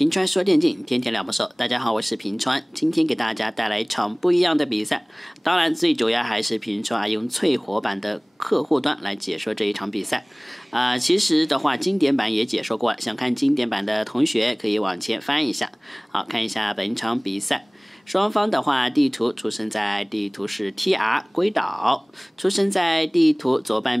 平川说电竞，天天聊不手。大家好，我是平川，今天给大家带来一场不一样的比赛。当然，最主要还是平川啊用淬火版的客户端来解说这一场比赛。啊，其实的话，经典版也解说过了。想看经典版的同学可以往前翻一下。好看一下本场比赛。双方的话，地图出生在地图是 TR 龟岛，出生在地图左半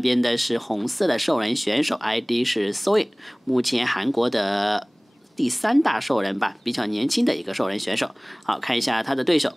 边的是红色的兽人选手，ID 是 Soy，目前韩国的第三大兽人吧，比较年轻的一个兽人选手。好看一下他的对手，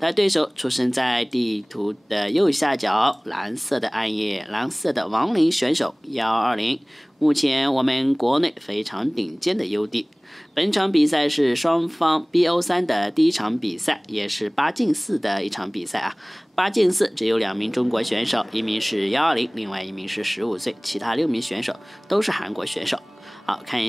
他的对手出生在地图的右下角，蓝色的暗夜，蓝色的亡灵选手幺二零，目前我们国内非常顶尖的 UD。本场比赛是双方 BO 三的第一场比赛，也是八进四的一场比赛啊。八进四只有两名中国选手，一名是幺二零，另外一名是十五岁，其他六名选手都是韩国选手。好看一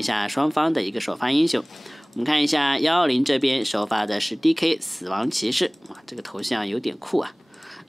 下双方的一个首发英雄，我们看一下幺二零这边首发的是 DK 死亡骑士，哇，这个头像有点酷啊。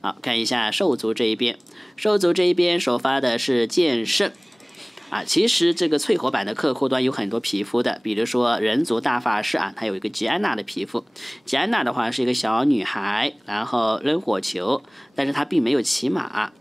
好看一下兽族这一边，兽族这一边首发的是剑圣。啊，其实这个淬火版的客户端有很多皮肤的，比如说人族大法师啊，它有一个吉安娜的皮肤。吉安娜的话是一个小女孩，然后扔火球，但是她并没有骑马。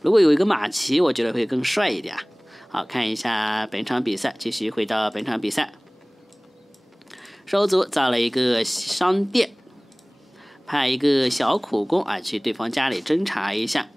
如果有一个马骑，我觉得会更帅一点。好看一下本场比赛，继续回到本场比赛。收族造了一个商店，派一个小苦工啊去对方家里侦查一下。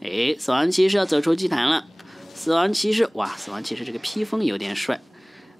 哎，死亡骑士要走出祭坛了。死亡骑士，哇！死亡骑士这个披风有点帅。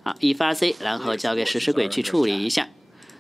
好，一发 C，然后交给食尸鬼去处理一下。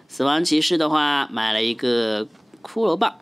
死亡骑士的话，买了一个骷髅棒，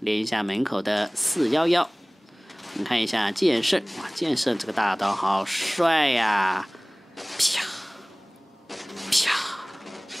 连一下门口的四幺幺。你看一下剑圣，哇！剑圣这个大刀好帅呀！啪啪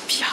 啪。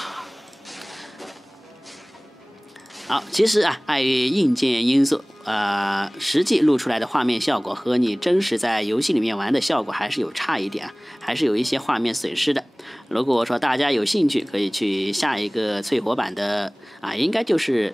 好，其实啊，碍于硬件因素。呃，实际录出来的画面效果和你真实在游戏里面玩的效果还是有差一点啊，还是有一些画面损失的。如果说大家有兴趣，可以去下一个淬火版的啊，应该就是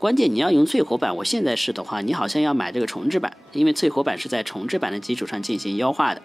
关键你要用淬火版。我现在试的话，你好像要买这个重置版，因为淬火版是在重置版的基础上进行优化的。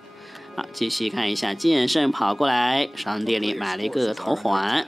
好，继续看一下剑圣跑过来商店里买了一个头环，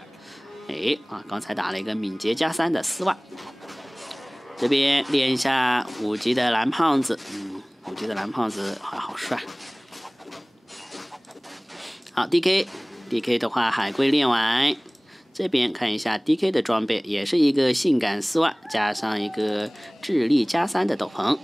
哎啊，刚才打了一个敏捷加三的丝袜。这边练一下五级的蓝胖子，嗯，五级的蓝胖子还好帅。好，D K，D K 的话海龟练完，这边看一下 D K 的装备，也是一个性感丝袜，加上一个智力加三的斗篷。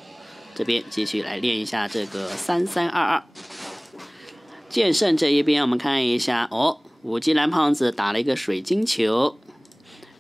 这边继续来练一下这个三三二二。剑圣这一边我们看一下，哦，五级蓝胖子打了一个水晶球，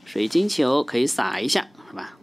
水晶球可以撒一下。是吧？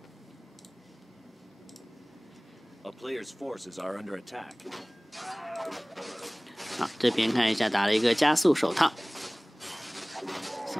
好，这边看一下，打了一个加速手套。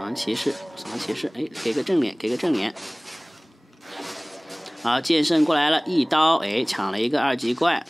死亡骑士，死亡骑士，哎，给个正脸，给个正脸。好，剑圣过来了，一刀，哎，抢了一个二级怪。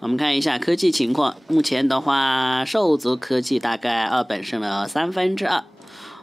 我们看一下科技情况，目前的话，兽族科技大概二本胜了三分之二。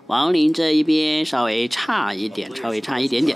亡灵这一边稍微差一点，稍微差一点点。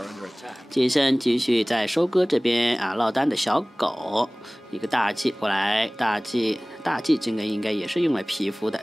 剑圣继续在收割这边啊，落单的小狗，一个大 G 过来，大 G 大 G 这个应该也是用来皮肤的。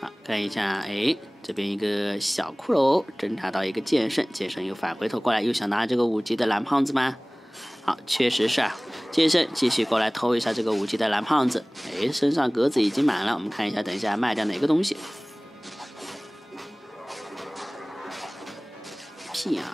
好，看一下，哎，这边一个小骷髅侦查到一个剑圣，剑圣又返回头过来，又想拿这个五级的蓝胖子吗？好，确实是啊。剑圣继续过来偷一下这个五级的蓝胖子，哎，身上格子已经满了，我们看一下，等一下卖掉哪个东西。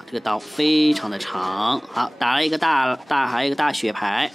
这个刀非常的长，好，打了一个大大，还有一个大血牌，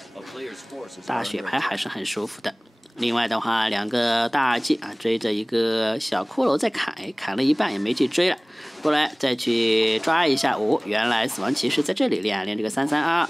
大血牌还是很舒服的。另外的话，两个大 G 啊，追着一个小骷髅在砍，哎，砍了一半也没去追了，过来再去抓一下。哦，原来死亡骑士在这里练练这个三三二。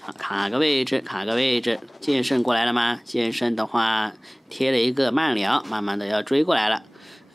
好，卡个位置，卡个位置。剑圣过来了吗？剑圣的话贴了一个慢疗，慢慢的要追过来了。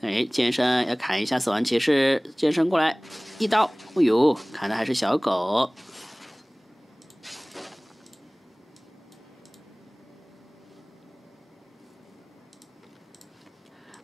哎，剑圣要砍一下死亡骑士。剑圣过来，一刀，哎呦，砍的还是小狗。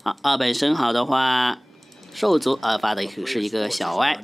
好，二本生好的话，兽族二发的可是一个小歪。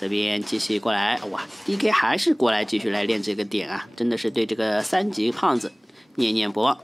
这边继续过来，哇，DK 还是过来继续来练这个点啊，真的是对这个三级胖子念念不忘。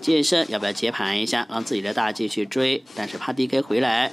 剑圣要不要接盘一下，让自己的大 G 去追？但是怕 DK 回来，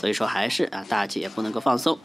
所以说还是啊，大 G 也不能够放松。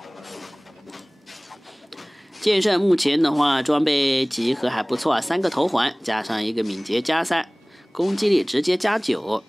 剑圣目前的话，装备集合还不错啊，三个头环加上一个敏捷加三，攻击力直接加九。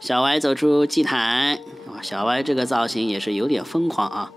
小歪走出祭坛，哇，小歪这个造型也是有点疯狂啊，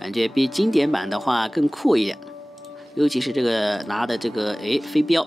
感觉比经典版的话更酷一点。尤其是这个拿的这个哎飞镖，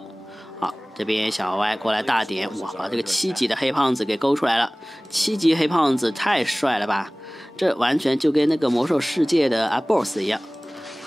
这边小歪过来大点，哇，把这个七级的黑胖子给勾出来了。七级黑胖子太帅了吧，这完全就跟那个魔兽世界的啊 BOSS 一样。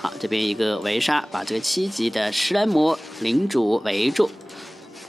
好，这边一个围杀，把这个七级的食人魔领主围住。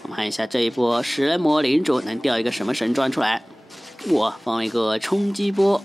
我们看一下这一波食人魔领主能掉一个什么神装出来？我，放一个冲击波。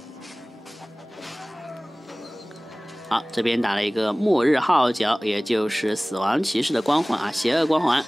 好，这边打了一个末日号角，也就是死亡骑士的光环啊，邪恶光环。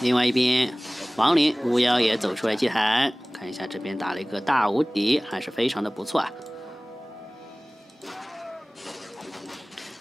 另外一边，亡灵巫妖也走出来祭坛，看一下这边打了一个大无敌，还是非常的不错啊。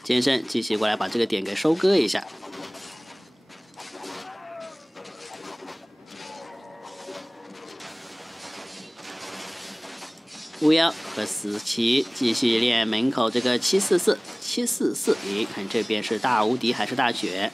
剑圣继续过来把这个点给收割一下。巫妖和死棋继续练门口这个七四四七四四，咦，看这边是大无敌还是大雪？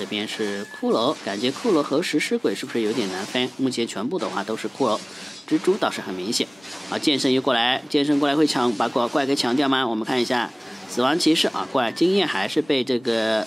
这边是骷髅，感觉骷髅和食尸鬼是不是有点难分？目前全部的话都是骷髅，蜘蛛倒是很明显。啊，剑圣又过来，剑圣过来会抢把怪怪给抢掉吗？我们看一下，死亡骑士啊，怪经验还是被这个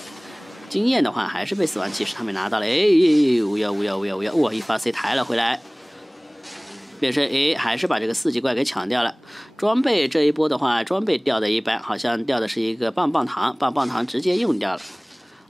经验的话还是被死亡骑士他们拿到了。哎，巫妖巫妖巫妖巫妖，哇，一发 C 抬了回来。变身哎，还是把这个四级怪给抢掉了。装备这一波的话，装备掉的一般，好像掉的是一个棒棒糖，棒棒糖直接用掉了。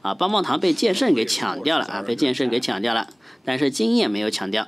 啊，棒棒糖被剑圣给抢掉了啊，被剑圣给抢掉了，但是经验没有抢掉。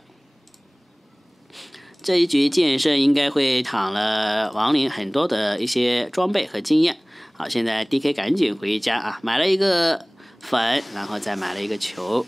这一局剑圣应该会躺了亡灵很多的一些装备和经验。好，现在 DK 赶紧回家啊，买了一个粉，然后再买了一个球。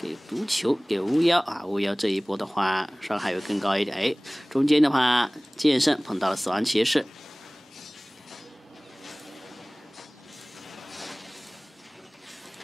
给毒球，给巫妖啊！巫妖这一波的话，伤害会更高一点。哎，中间的话，剑圣碰到了死亡骑士。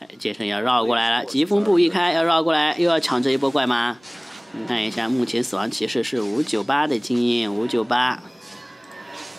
哎，剑圣要绕过来了，疾风步一开，要绕过来，又要抢这一波怪吗？你看一下，目前死亡骑士是五九八的经验，五九八。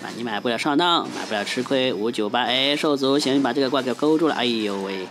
那你买不了上当，买不了吃亏，五九八。哎，兽族行，把这个怪给勾住了。哎呦喂！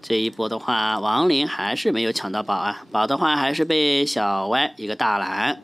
这一波的话，亡灵还是没有抢到宝啊！宝的话还是被小歪一个大蓝，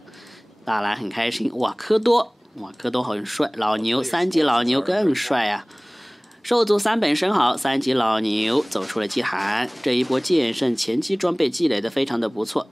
大蓝很开心哇！科多哇，科多很帅，老牛三级老牛更帅啊！兽族三本生好，三级老牛走出了祭坛。这一波剑圣前期装备积累的非常的不错，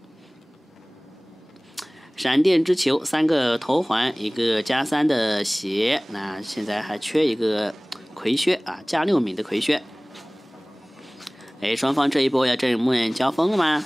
闪电之球三个头环，一个加三的鞋，那现在还缺一个葵靴啊，加六米的葵靴。哎，双方这一波要正面交锋了吗？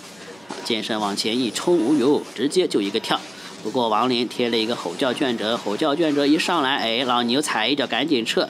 剑圣往前一冲，哦呦，直接就一个跳。不过亡灵贴了一个吼叫卷轴，吼叫卷轴一上来，哎，老牛踩一脚赶紧撤。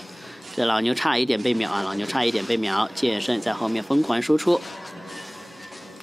这老牛差一点被秒啊，老牛差一点被秒。剑圣在后面疯狂输出，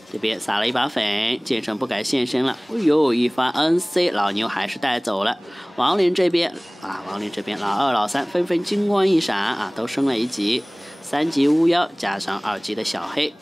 这边撒了一把粉，剑圣不敢现身了。哦呦，一发 NC，老牛还是带走了。亡灵这边啊，亡灵这边老二老三纷纷金光一闪啊，都升了一级。三级巫妖加上二级的小黑，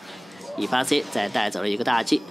一发 C 再带走了一个大 G。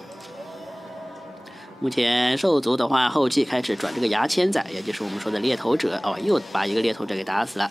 目前兽族的话，后期开始转这个牙签仔，也就是我们说的猎头者哦，又把一个猎头者给打死了。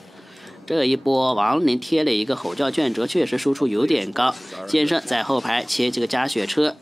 这一波亡灵贴了一个吼叫卷轴，确实输出有点高。剑圣在后排切这个加血车，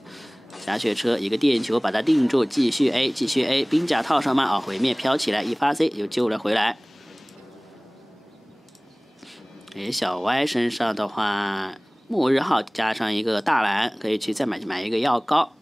加血车一个电球把它定住，继续 A，继续 A，兵甲套上吗？啊，毁灭飘起来，一发 C 又救了回来。哎，小歪身上的话，末日号加上一个大蓝，可以去再买买一个药膏。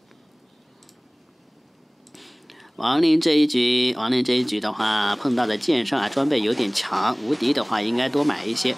亡灵这一局，亡灵这一局的话，碰到的剑圣啊，装备有点强，无敌的话应该多买一些。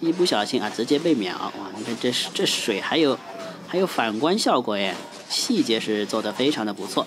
一不小心啊，直接被秒！哇，你看这这水还有还有反光效果耶，细节是做的非常的不错。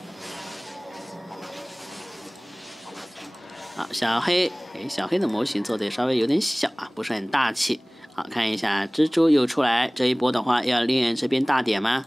好，小黑，哎，小黑的模型做的稍微有点小啊，不是很大气好看一下，蜘蛛又出来，这一波的话要练这边大点吗？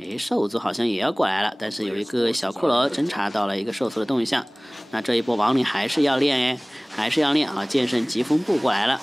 哎，兽族好像也要过来了，但是有一个小骷髅侦查到了一个兽族的动向。那这一波亡灵还是要练哎，还是要练啊！剑圣疾风步过来了，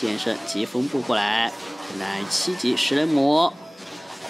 剑圣疾风步过来，来七级食人魔，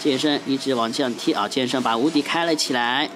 剑圣一直往上踢啊！剑圣把无敌开了起来，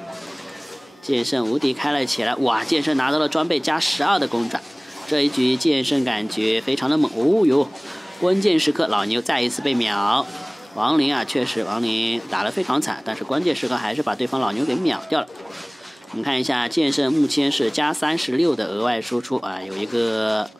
剑圣无敌开了起来，哇！剑圣拿到了装备加十二的攻爪，这一局剑圣感觉非常的猛哦哟！关键时刻老牛再一次被秒。亡灵啊，确实亡灵打得非常惨，但是关键时刻还是把对方老牛给秒掉了。我们看一下剑圣目前是加三十六的额外输出啊，有一个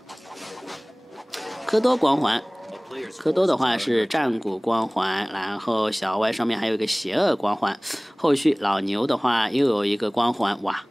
科多光环，科多的话是战鼓光环，然后小歪上面还有一个邪恶光环，后续老牛的话又有一个光环，哇，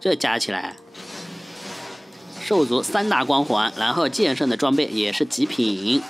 这加起来兽族三大光环，然后剑圣的装备也是极品。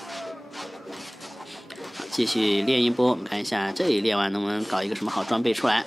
继续练一波，我们看一下这里练完能不能搞一个什么好装备出来？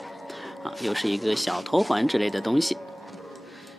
啊，又是一个小头环之类的东西。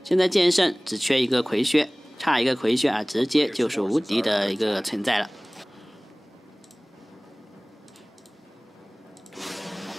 现在剑圣只缺一个葵靴，差一个葵靴啊，直接就是无敌的一个存在了。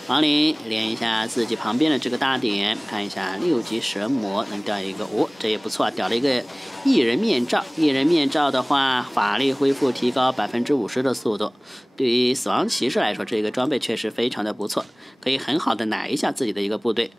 亡灵练一下自己旁边的这个大点，看一下六级神魔能掉一个，哦，这也不错，掉了一个异人面罩。异人面罩的话，法力恢复提高百分之五十的速度。对于死亡骑士来说，这个装备确实非常的不错，可以很好的奶一下自己的一个部队。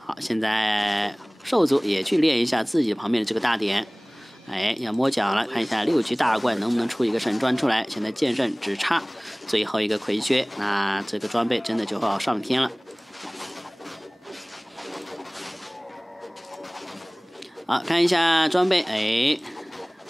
好，现在兽族也去练一下自己旁边的这个大点。哎，要摸奖了，看一下六级大怪能不能出一个神装出来。现在剑圣只差。最后一个葵靴，那这个装备真的就要上天了。好，看一下装备，哎，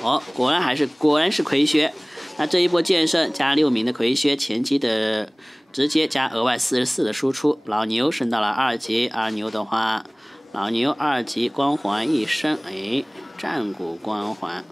哦，果然还是果然是葵靴。那这一波剑圣加六名的葵靴，前期的直接加额外四十四的输出。老牛升到了二级，二牛的话，老牛二级光环一升，哎，战鼓光环，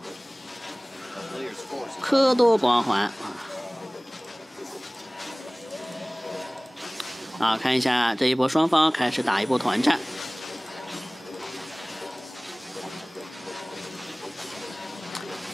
科多光环。啊，看一下这一波，双方开始打一波团战，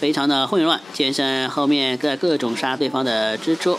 非常的混乱。剑圣后面在各种杀对方的蜘蛛，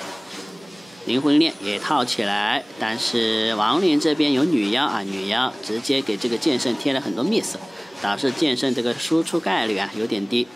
灵魂链也套起来，但是亡灵这边有女妖啊，女妖直接给这个剑圣贴了很多 miss，导致剑圣这个输出概率啊有点低。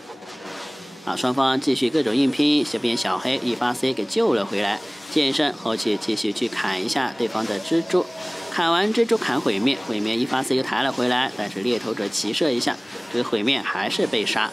啊，双方继续各种硬拼，这边小黑一发 C 给救了回来。剑圣后期继续去砍一下对方的蜘蛛，砍完蜘蛛砍毁灭，毁灭一发 C 又抬了回来，但是猎头者骑射一下，这个毁灭还是被杀。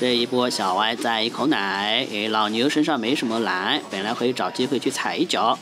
这一波小歪再一口奶，诶，老牛身上没什么蓝，本来可以找机会去踩一脚。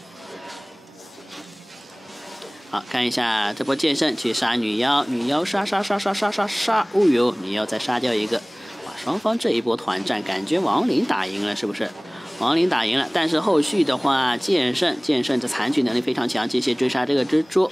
好看一下这波剑圣去杀女妖，女妖杀杀杀杀杀杀杀，哦呦，女妖再杀掉一个，哇，双方这一波团战感觉亡灵打赢了，是不是？亡灵打赢了，但是后续的话，剑圣剑圣的残局能力非常强，继续追杀这个蜘蛛。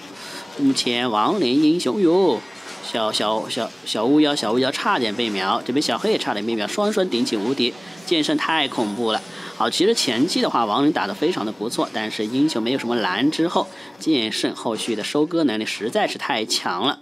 目前亡灵英雄哟，小小小小巫妖小巫妖差点被秒，这边小黑也差点被秒，双双顶起无敌。剑圣太恐怖了。好，其实前期的话，亡灵打得非常的不错，但是英雄没有什么蓝之后，剑圣后续的收割能力实在是太强了。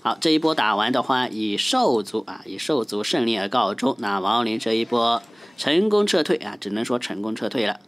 好，这一波打完的话，以兽族啊，以兽族胜利而告终。那亡灵这一波。成功撤退啊，只能说成功撤退了。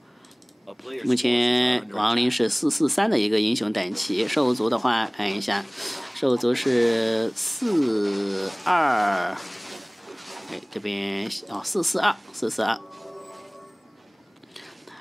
目前亡灵是四四三的一个英雄等级，兽族的话看一下，兽族是四二，哎这边哦四四二四四二。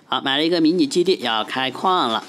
好，买了一个迷你基地，要开矿了。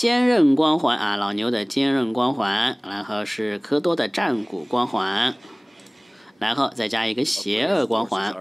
坚韧光环啊，老牛的坚韧光环，然后是科多的战鼓光环，然后再加一个邪恶光环。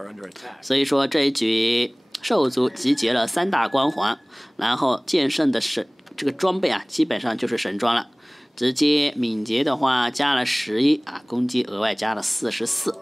所以说这一局兽族集结了三大光环，然后剑圣的神这个装备啊，基本上就是神装了。直接敏捷的话加了十一啊，攻击额外加了四十四。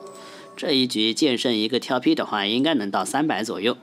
这一局剑圣一个跳劈的话，应该能到三百左右。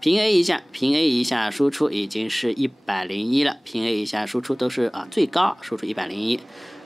平 A 一下，平 A 一下输出已经是一百零一了。平 A 一下输出都是啊，最高输出一百零一，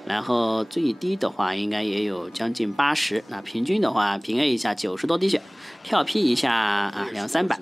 然后最低的话应该也有将近八十。那平均的话，平 A 一下九十多滴血，跳 P 一下啊两三百。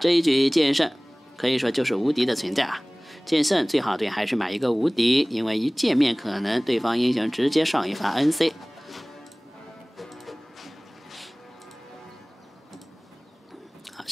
这一局剑圣可以说就是无敌的存在啊！剑圣最好对还是买一个无敌，因为一见面可能对方英雄直接上一发 NC。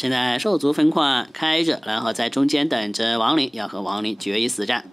现在兽族分矿开着，然后在中间等着亡灵，要和亡灵决一死战。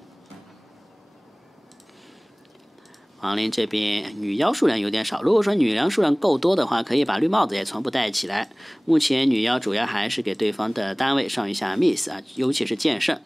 亡灵这边女妖数量有点少，如果说女妖数量够多的话，可以把绿帽子也全部带起来。目前女妖主要还是给对方的单位上一下 miss 啊，尤其是剑圣。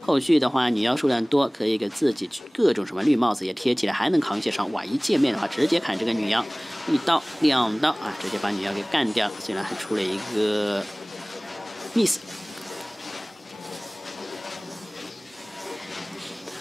后续的话，女妖数量多，可以给自己各种什么绿帽子也贴起来，还能扛一些伤。哇，一见面的话，直接砍这个女妖，一刀两刀啊，直接把女妖给干掉。虽然还出了一个 miss。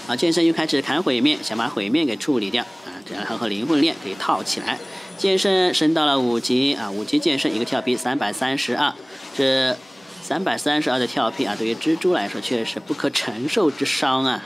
好，剑圣又开始砍毁灭，想把毁灭给处理掉啊，这样他和灵魂链可以套起来。剑圣升到了五级啊，五级剑圣一个跳劈三百三十二，这三百三十二的跳劈啊，对于蜘蛛来说确实不可承受之伤啊。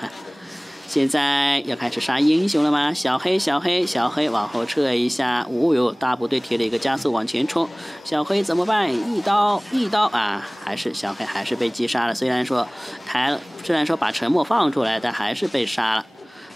现在要开始杀英雄了吗？小黑，小黑，小黑，往后撤一下。哦哟，大部队贴了一个加速往前冲，小黑怎么办？一刀，一刀啊！还是小黑还是被击杀了。虽然说抬，虽然说把沉默放出来，但还是被杀了。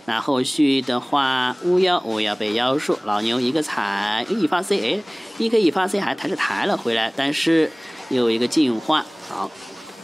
那后续的话，巫妖，巫妖被妖术，老牛一个踩，一发 C，哎一 K 一发 C 还还是抬了回来，但是又一个进化，好。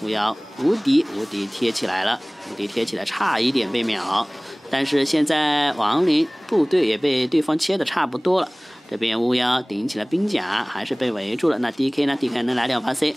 巫妖无敌，无敌贴起来了，无敌贴起来，差一点被秒。但是现在亡灵部队也被对方切的差不多了。这边巫妖顶起了兵甲，还是被围住了。那 D K 呢？D K 能来两发 C？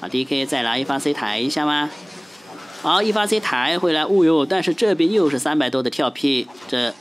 啊，D K 再来一发 C 抬一下吗？好，一发 C 抬回来。哦哟，但是这边又是三百多的跳 P，这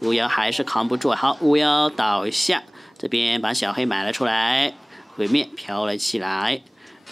巫妖还是扛不住。好，巫妖倒下，这边把小黑买了出来，毁灭飘了起来。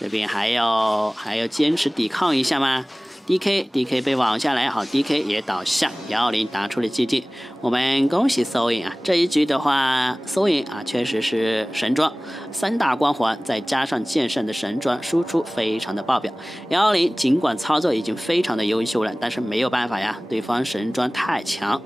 这边还要还要坚持抵抗一下吗？D K D K 被网下来，好 D K 也倒下，幺零打出了 G G，我们恭喜搜影啊！这一局的话，搜影啊确实是神装，三大光环再加上剑圣的神装输出非常的爆表。幺零尽管操作已经非常的优秀了，但是没有办法呀，对方神装太强。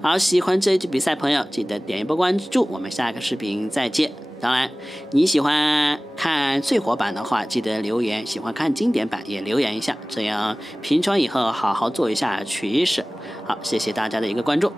好，喜欢这一局比赛朋友记得点一波关注，我们下一个视频再见。当然，你喜欢看最火版的话，记得留言；喜欢看经典版也留言一下，这样平常以后好好做一下趋势。好，谢谢大家的一个关注。